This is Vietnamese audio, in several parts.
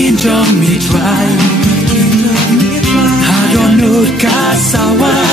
kingdom me try. I don't know, Kasawa.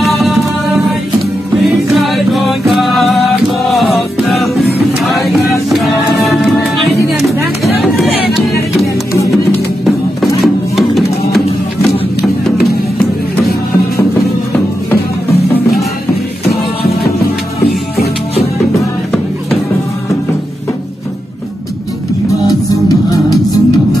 そん。な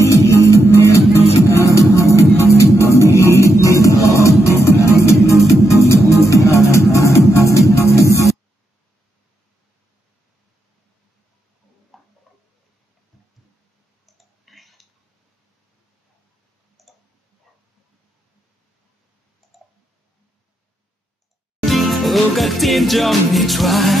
Oh, ka tinjong mi try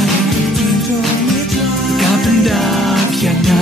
Kapanda piana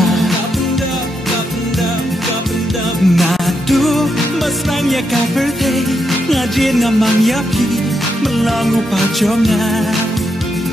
Nadu masnang ya ka birthday Ngajin namang yapi Melangu pa jonga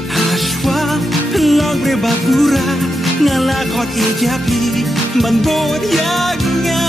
Hashwa Long reba pura Ngalakot iyapi Manbod yagna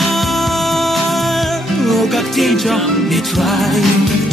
Oh, ka tinjong mi try Hadonut kasawa Các ka tinjong đi try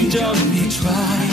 did job he tried.